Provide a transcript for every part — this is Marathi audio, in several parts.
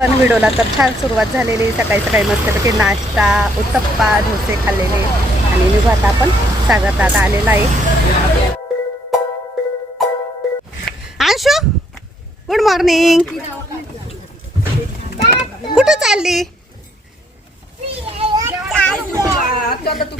पण व्हिडिओला तर छान सुरुवात झालेली सकाळी सकाळी मस्तपैकी नाश्ता उत्तप्पा डोसे खाल्लेले. आणि निघू आता आपण सागर दादा आलेला आहे. अंशू गुड मॉर्निंग कुठं चालली?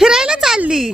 फिरायला चालली?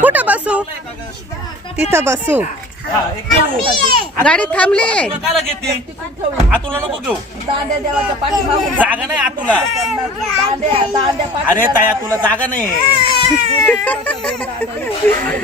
कुठं बसू? तिथं बसू. गाडी थांबली. काला घेते. आतुला नको घेऊ. जागा नाही आतुला. अरे ताया तुला जागा नाही.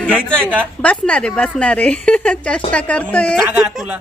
घ्यायचंय का? बसणार आहे बसणार आहे. चेष्टा करतोय. जागा आतुला.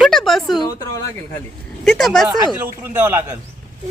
कुठं बसू? उतरावं लागेल खाली. तिथं बसू. उतरून द्यावं लागेल.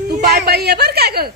तू पाय पायी ये बर काय ग?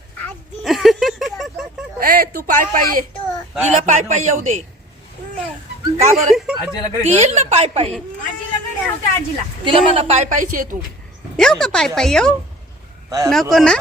ए तू पाय पायी ये. हिला पाय पायी येऊ दे. का बरं? आजीला ती येईल ना पाय पायी. तिला म्हणा पाय पायीची आहे तू. येऊ का पाय पाय येऊ? नको ना.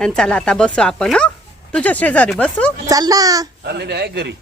आणि चला आता बसू आपण हं? तुझ्या शेजारी बसू. चल ना. चाललेली आहे घरी.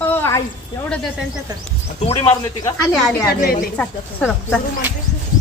हो आई. एवढं दे त्यांच्यात तू उडी मारून येते का? आले आले आले. आले. चल, चल, चल.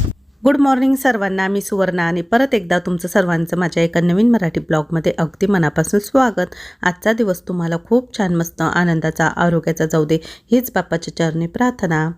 गुड मॉर्निंग सर्वांना मी सुवर्णा आणि परत एकदा तुमचं सर्वांचं माझ्या एका नवीन मराठी ब्लॉगमध्ये अगदी मनापासून स्वागत. आजचा दिवस तुम्हाला खूप छान मस्त आनंदाचा आरोग्याचा जाऊ दे हीच बाप्पाच्या चरणी प्रार्थना.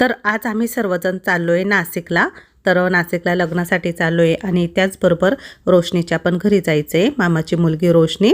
तर आज आम्ही सर्वजण चाललो आहे नाशिकला. तर नाशिकला लग्नासाठी चाललो आहे आणि त्याचबरोबर रोशनीच्या पण घरी जायचं आहे मामाची मुलगी रोशनी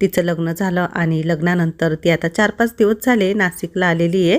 तिचं लग्न झालं आणि लग्नानंतर ती आता चार पाच दिवस झाले नाशिकला आलेली आहे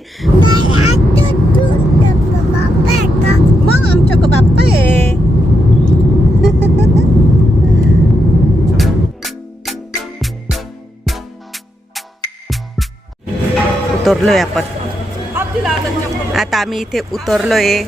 मग आमच्या बाप्पा आहे उतरलोय आपण. आता आम्ही इथे उतरलोय.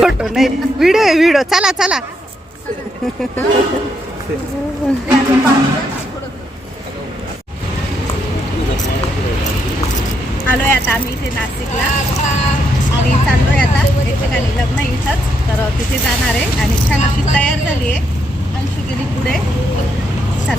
फोटो नाही. व्हिडिओ आहे व्हिडिओ. चला चला. आलोय आता आम्ही इथे नाशिकला. आणि चाललोय आता ठिकाणी लग्न इथंच. तर तिथे जाणार आहे. आणि छान अशी तयार झाली आहे. अंशू गेली पुढे. चल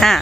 हां.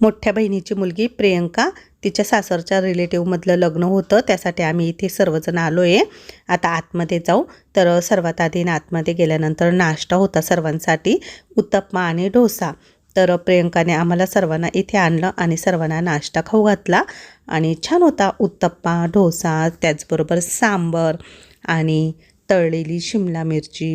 मोठ्या बहिणीची मुलगी प्रियंका तिच्या सासरच्या रिलेटिव्हमधलं लग्न होतं त्यासाठी आम्ही इथे सर्वजण आलो आहे आता आतमध्ये जाऊ. तर सर्वात आधी आतमध्ये गेल्यानंतर नाश्ता होता सर्वांसाठी उत्तप्पा आणि डोसा. तर प्रियंकाने आम्हाला सर्वांना इथे आणलं आणि सर्वांना नाश्ता खाऊ घातला. आणि छान होता उत्तप्पा डोसा त्याचबरोबर सांबर आणि तळलेली शिमला मिरची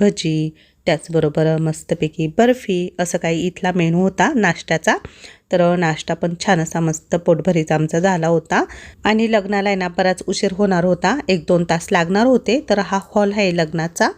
भजी त्याचबरोबर मस्तपैकी बर्फी असं काही इथला मेनू होता नाश्त्याचा. तर नाश्ता पण छान असा मस्त पोटभरीचा आमचा झाला होता. आणि लग्नाला आहे ना बराच उशीर होणार होता. एक दोन तास लागणार होते तर हा हॉल आहे लग्नाचा.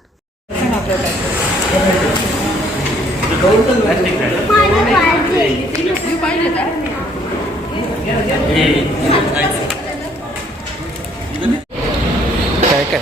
काय काय?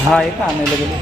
हा आहे का आणायला गेलो?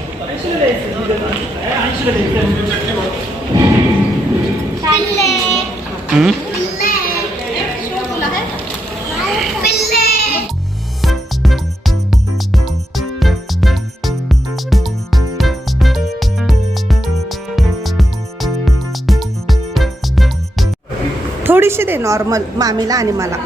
थोडीशी दे नॉर्मल मामीला आणि मला.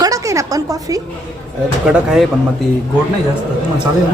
कडक आहे ना पण कॉफी कडक आहे पण मग ती गोड नाही जास्त.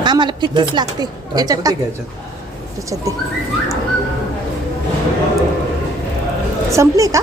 आम्हाला फिक्कीच लागते. याच्यात टाक. याच्यात? त्याच्यात दे. संपले का?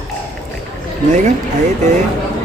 नाही का आहे ते.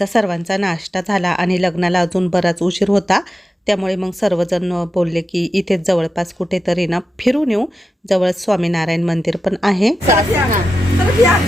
आमचा सर्वांचा नाश्ता झाला आणि लग्नाला अजून बराच उशीर होता. त्यामुळे मग सर्वजण बोलले की इथेच जवळपास कुठेतरी ना फिरून येऊ. जवळ स्वामीनारायण मंदिर पण आहे.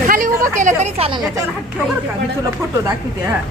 खाली उभं केलं तरी चालेल. हा.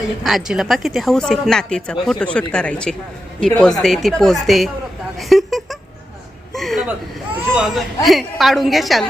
एक एक. आजीला पा किती हौस आहे नातीचा फोटोशूट करायची. ही पोच दे ती पोच दे. पाडून घेशाल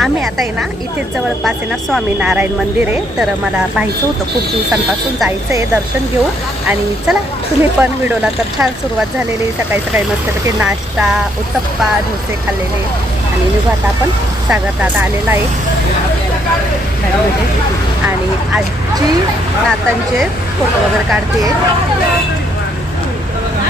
आम्ही आता आहे ना इथे जवळपास आहे ना स्वामीनारायण मंदिर आहे. तर मला पाहायचं होतं खूप दिवसांपासून जायचं आहे दर्शन घेऊ आणि चला तुम्ही पण व्हिडिओला तर छान सुरुवात झालेली आहे. सकाळी सकाळी मस्तपैकी नाश्ता उत्तप्पा डोसे खाल्लेले. आणि निघू आता आपण सागरतात आलेला आहे. आणि आजची नातांचे फोटो वगैरे काढते.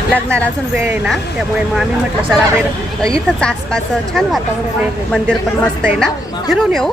लग्नाला अजून वेळ आहे ना त्यामुळे मग आम्ही म्हटलं चला वेळ इथंच आसपास छान वातावरण आहे मंदिर पण मस्त आहे ना फिरून येऊ.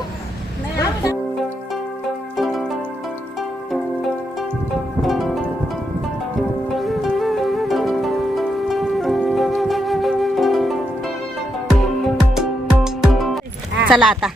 चला आता.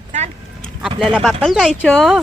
आपल्याला बाप्पाला जायचं?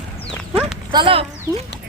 चला.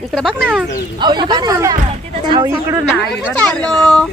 इकडे बघ ना. इकडून. चाललो?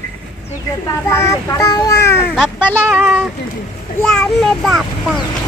बाप्पाला.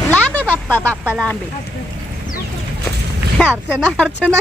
लांब आहे बाप्पा बाप्पा लांब. आहे अर्चना अर्चना.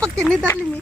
पक्की निघाली मी.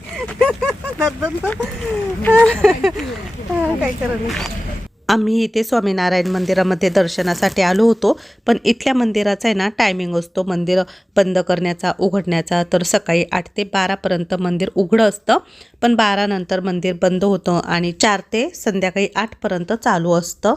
काय करत आम्ही इथे स्वामीनारायण मंदिरामध्ये दर्शनासाठी आलो होतो पण इथल्या मंदिराचा आहे ना टायमिंग असतो. मंदिर बंद करण्याचा उघडण्याचा तर सकाळी आठ ते बारापर्यंत मंदिर उघडं असतं. पण बारानंतर मंदिर बंद होतं आणि चार ते संध्याकाळी आठपर्यंत चालू असतं.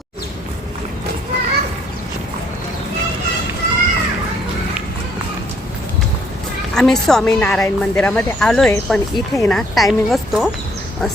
आम्ही स्वामीनारायण मंदिरामध्ये आलो आहे पण इथे ना टायमिंग असतो.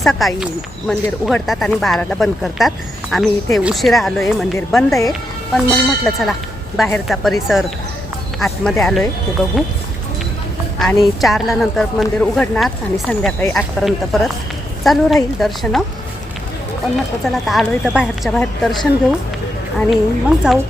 सकाळी मंदिर उघडतात आणि बाराला बंद करतात. आम्ही इथे उशिरा आलो आहे मंदिर बंद आहे. पण मग म्हटलं चला बाहेरचा परिसर आतमध्ये आलो आहे ते बघू. आणि चारला नंतर मंदिर उघडणार आणि संध्याकाळी आठपर्यंत परत चालू राहील दर्शनं. पण म्हटलं चला आता आलो आहे तर बाहेरच्या बाहेर दर्शन घेऊ आणि मग जाऊ.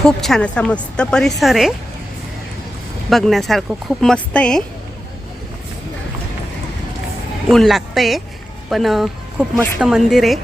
खूप छान असा मस्त परिसर आहे. बघण्यासारखं खूप मस्त आहे. ऊन लागतंय पण खूप मस्त मंदिर आहे.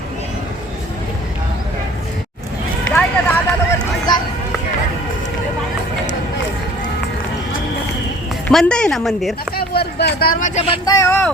बंद आहे ना मंदिर? दरवाजा बंद आहे हो.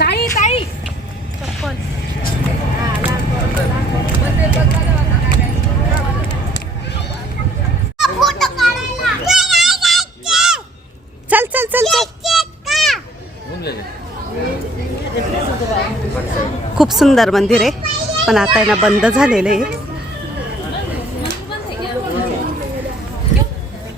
ताई ताई. चप्पल चल चल चल खूप सुंदर मंदिर आहे. पण आता आहे ना बंद झालेलं आहे.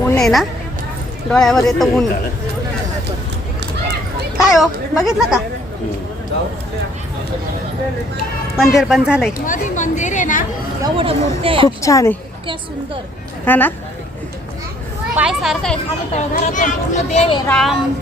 ऊन आहे ना? डोळ्यावर येतं ऊन. काय हो? बघितलं का? मंदिर बंद झालंय. मंदिर आहे ना? एवढं मूर्ती आहे. खूप छान आहे. सुंदर. हा ना? पाय सारखं आहे. पूर्ण देव आहे. राम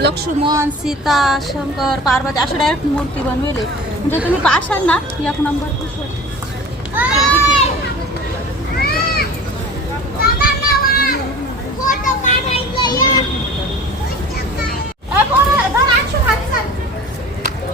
लक्ष्मण सीता शंकर पार्वती अशा डायरेक्ट मूर्ती बनवली. म्हणजे तुम्ही पाशाल ना एक नंबर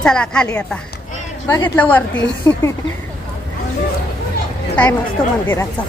चला खाली आता. बघितलं वरती. काय असतो मंदिराचा.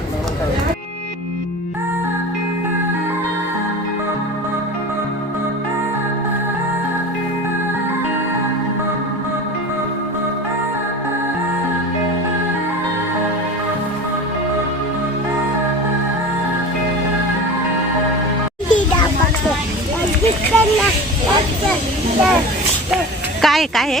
काय काय आहे?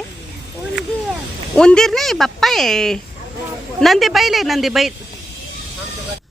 उंदीर. नाही बाप्पा आहे. नंदी बैल आहे नंदी बैल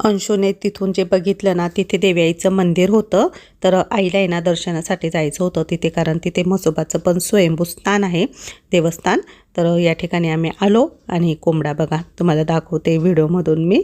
अंशूने तिथून जे बघितलं ना तिथे देव्याईचं मंदिर होतं. तर आईला आहे ना दर्शनासाठी जायचं होतं तिथे कारण तिथे म्हसोबाचं पण स्वयंभू स्थान आहे देवस्थान. तर या ठिकाणी आम्ही आलो आणि कोंबडा बघा तुम्हाला दाखवते व्हिडिओमधून मी.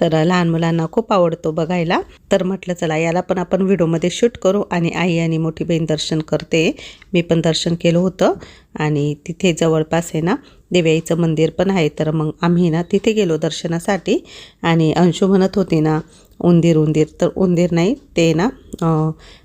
तर लहान मुलांना खूप आवडतो बघायला. तर म्हटलं चला याला पण आपण व्हिडिओमध्ये शूट करू आणि आई आणि मोठी बहीण दर्शन करते. मी पण दर्शन केलं होतं. आणि तिथे जवळपास आहे ना देव्याईचं मंदिर पण आहे. तर मग आम्ही ना तिथे गेलो दर्शनासाठी. आणि अंशू म्हणत होती ना उंदीर उंदीर. तर उंदीर नाही ते ना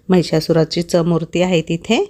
महिषासुराचीच मूर्ती आहे तिथे.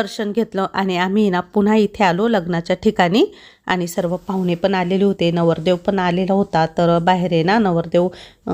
दर्शन घेतलं आणि आम्ही ना पुन्हा इथे आलो लग्नाच्या ठिकाणी. आणि सर्व पाहुणे पण आलेले होते. नवरदेव पण आलेला होता. तर बाहेर आहे ना नवरदेव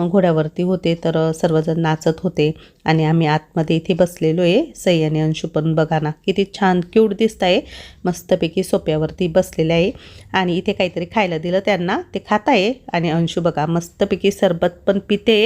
घोड्यावरती होते. तर सर्वजण नाचत होते. आणि आम्ही आतमध्ये इथे बसलेलो आहे सई आणि अंशू पण बघा ना किती छान क्यूट दिसत आहे मस्तपैकी सोप्यावरती बसलेले आहे. आणि इथे काहीतरी खायला दिलं त्यांना. ते खात आहे आणि अंशू बघा मस्तपैकी सरबत पण पिते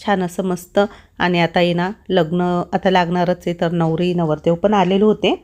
छान असं मस्त. आणि आता ये ना लग्न आता लागणारच आहे तर नवरी नवरदेव पण आलेले होते.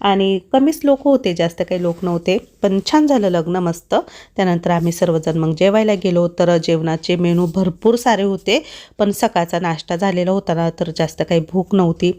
आणि कमीच लोक होते जास्त काही लोक नव्हते पण छान झालं लग्न मस्त. त्यानंतर आम्ही सर्वजण मग जेवायला गेलो तर जेवणाचे मेनू भरपूर सारे होते पण सकाळचा नाश्ता झालेला होता ना तर जास्त काही भूक नव्हती.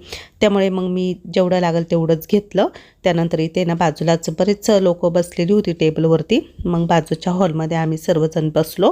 त्यामुळे मग मी जेवढं लागेल तेवढंच घेतलं. त्यानंतर इथे ना बाजूलाच बरेच लोक बसलेली होती टेबलवरती. मग बाजूच्या हॉलमध्ये आम्ही सर्वजण बसलो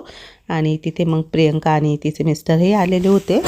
आणि तिथे मग प्रियंका आणि तिचे मिस्टर हे आलेले होते.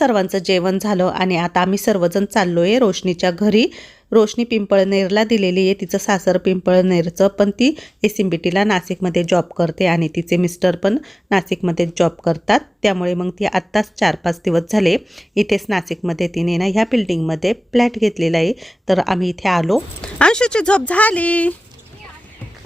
सर्वांचं जेवण झालं आणि आता आम्ही सर्वजण चाललो आहे रोशनीच्या घरी. रोशनी पिंपळनेरला दिलेली आहे तिचं सासर पिंपळनेरचं पण ती एस एम बी टीला नाशिकमध्ये जॉब करते आणि तिचे मिस्टर पण नाशिकमध्ये जॉब करतात. त्यामुळे मग ती आत्ताच चार पाच दिवस झाले इथेच नाशिकमध्ये तिने ना ह्या बिल्डिंगमध्ये फ्लॅट घेतलेला आहे. तर आम्ही इथे आलो. अंशूची झोप झाली.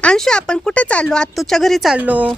अंशू आपण कुठे चाललो? आत्तूच्या घरी चाललो.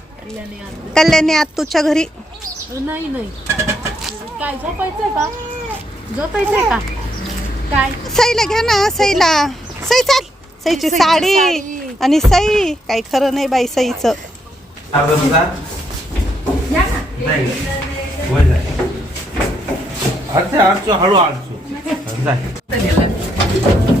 कल्याणी आत्तूच्या घरी. नाही नाही. काय झोपायचंय का? झोपायचंय का? काय? सईला घ्या ना सईला. सई चाल. सईची साडी आणि सई. काही खरं नाही बाई सईचं. आठशो हळू आठशो. जाय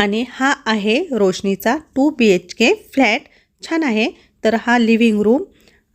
आणि हा आहे रोशनीचा two B H K flat छान आहे. तर हा लिव्हिंग रूम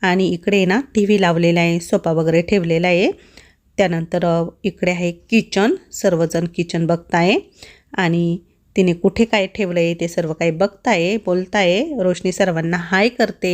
आणि इकडे ना टी व्ही लावलेला आहे सोफा वगैरे ठेवलेला आहे. त्यानंतर इकडे आहे किचन सर्वजण किचन बघताय. आणि तिने कुठे काय ठेवलं आहे ते सर्व काही बघताय बोलताय. रोशनी सर्वांना हाय करते.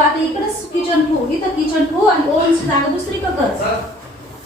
तू आता इकडेच किचन ठेव इथं किचन ठेव आणि ओव्हनची जागा दुसरी का कर.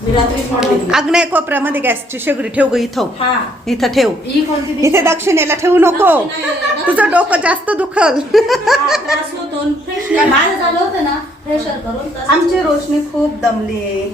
मी आग्नेय कोपऱ्यामध्ये गॅसची शेगडी ठेव ग इथं. हा. इथं ठेव. ही कोणती इथे दक्षिणेला ठेवू नको. दक्षिणा- तुझं डोकं जास्त दुखल. हा, त्रास होतो. फ्रेश माझं झालं होतं ना प्रेशर करून तसं- आमची रोशनी खूप दमली आहे.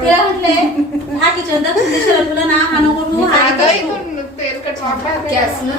तिला म्हटले हा किचन दक्षिण दिशेला तुला ना हा नको ठेवू, हा इथं ठेव.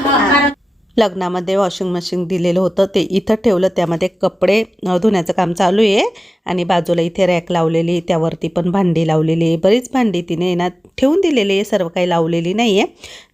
हा, कारण लग्नामध्ये वॉशिंग मशीन दिलेलं होतं. ते इथं ठेवलं. त्यामध्ये कपडे धुण्याचं काम चालू आहे. आणि बाजूला इथे रॅक लावलेली त्यावरती पण भांडी लावलेली आहे. बरीच भांडी तिने ना ठेवून दिलेली आहे. सर्व काही लावलेली नाही आहे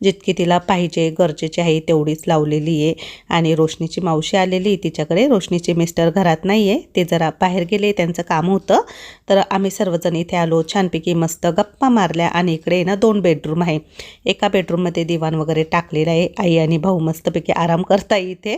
जितकी तिला पाहिजे गरजेची आहे तेवढीच लावलेली आहे. आणि रोशनीची मावशी आलेली आहे. तिच्याकडे रोशनीचे मिस्टर घरात नाही आहे ते जरा बाहेर गेले. त्यांचं काम होतं. तर आम्ही सर्वजण इथे आलो. छानपैकी मस्त गप्पा मारल्या. आणि इकडे ना दोन बेडरूम आहे. एका बेडरूममध्ये दिवाण वगैरे टाकलेलं आहे. आई आणि भाऊ मस्तपैकी आराम करता इथे.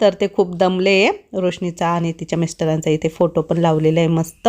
तर ते खूप दमले आहे रोशनीचा आणि तिच्या मिस्टरांचा. इथे फोटो पण लावलेला आहे मस्त.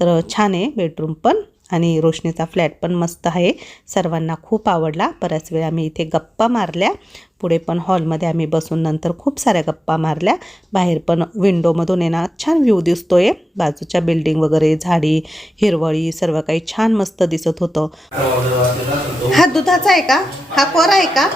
तर छान आहे बेडरूम पण आणि रोशनीचा फ्लॅट पण मस्त आहे. सर्वांना खूप आवडला. बऱ्याच वेळ आम्ही इथे गप्पा मारल्या. पुढे पण हॉलमध्ये आम्ही बसून नंतर खूप साऱ्या गप्पा मारल्या. बाहेर पण विंडोमधून आहे ना छान व्ह्यू दिसतोय. बाजूच्या बिल्डिंग वगैरे झाडी हिरवळी सर्व काही छान मस्त दिसत होतं. हा दुधाचा आहे का? हा कोरा आहे का?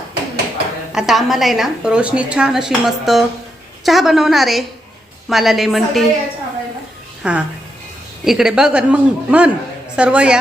आता आम्हाला आहे ना रोशनी छान अशी मस्त चहा बनवणार आहे. मला लेमन टी हां. इकडे बघ मग म्हण सर्व या.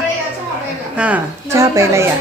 हां चहा प्यायला या.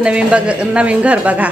नवीन बघ नवीन घर बघा.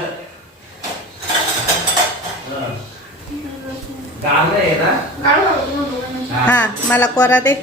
हां. मला कोरा दे.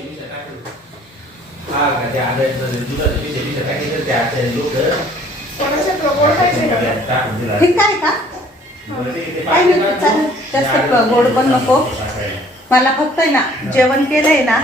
ठीक आहे? का? काय नाही, चालेल. जास्त गोड पण नको मला फक्त आहे ना जेवण केलंय ना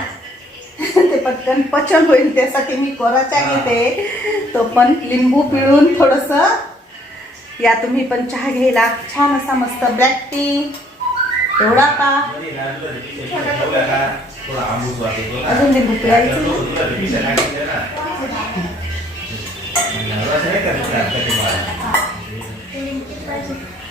ते पटकन पचन होईल त्यासाठी मी कोरा चहा घेते. तो पण लिंबू पिळून थोडस. या तुम्ही पण चहा घ्यायला. छान असा मस्त ब्लॅक टी एवढा का अजून लिंबू पिळायचं?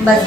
बस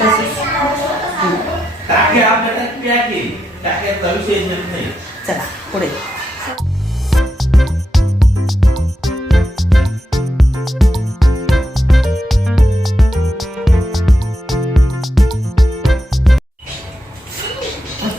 चला पुढे.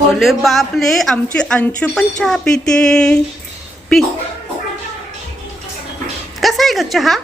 ओले बापले आमची अंशू पण चहा पिते. पी. कसा आहे ग चहा?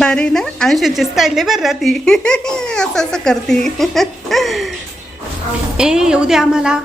भारी ना? अंशाची स्टाईल बरं राहती. असं असं करते. ए येऊ दे आम्हाला.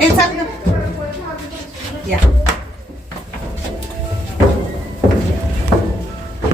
ए चाल ना. या.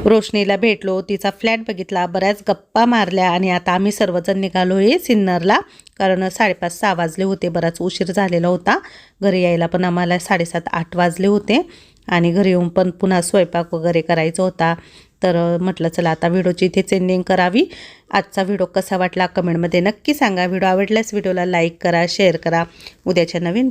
रोशनीला भेटलो तिचा फ्लॅट बघितला बऱ्याच गप्पा मारल्या आणि आता आम्ही सर्वजण निघालो आहे सिन्नरला कारण साडेपाच सहा वाजले होते बराच उशीर झालेला होता. घरी यायला पण आम्हाला साडेसात आठ वाजले होते. आणि घरी येऊन पण पुन्हा स्वयंपाक वगैरे करायचा होता. तर म्हटलं चला आता व्हिडिओची इथेच एंडिंग करावी. आजचा व्हिडिओ कसा वाटला कमेंटमध्ये नक्की सांगा. व्हिडिओ आवडल्यास व्हिडिओला लाईक करा शेअर करा. उद्याच्या नवीन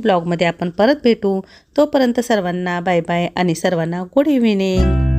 ब्लॉगमध्ये आपण परत भेटू. तोपर्यंत सर्वांना बाय बाय आणि सर्वांना गुड इव्हिनिंग.